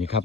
นี่ครับ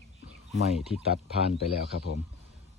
ไม้ที่ตัดผ่านไปแล้วครับผม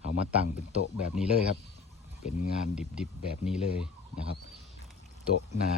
เอามาตั้งเป็นโต๊ะแบบนี้เลยครับ เป็นงานดิบๆแบบนี้เลยนะครับ โต๊ะหน้า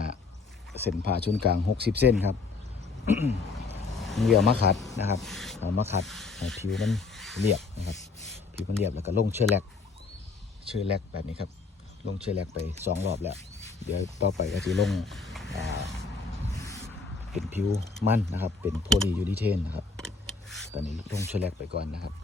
เส้นผ่าชุนกลาง 60 เส้นครับเดี่ยวมาขัดนะครับ เอามาขัดผิวมันเรียบนะครับ ผิวมันเรียบแล้วก็ลงเชื้อแรกเชื้อแรกแบบนี้ครับ ลงเชื้อแรกไปสองรอบแล้ว เดี๋ยวต่อไปก็จะลงอ่าเป็นผิวมันนะครับ เป็นโพลียูริเทนนะครับ ตอนนี้ลงเชือแรกไปก่อนนะครับ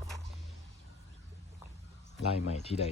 ไลายใหม่ที่ใด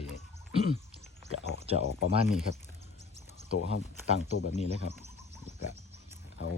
จะออกจะออกประมาณนี้ครับ โต๊ะเขาตั้งโต๊ะแบบนี้เลยครับก็เอา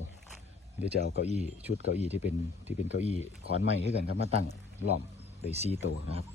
เดี๋ยวจะเอาเก้าอี้ชุดเก้าอี้ที่เป็นที่เป็นเก้าอี้ขอนไม้ขึ้นกันครับมาตั้งล้อมได้ซีโตะนะครับ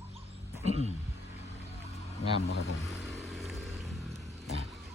งามนะครับผม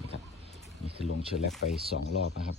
นี่ครับนี่คือลงเชื้อแรกไปสองรอบนะครับ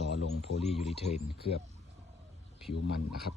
รอลงโพลียูริเทนเคลือบผิวมันนะครับ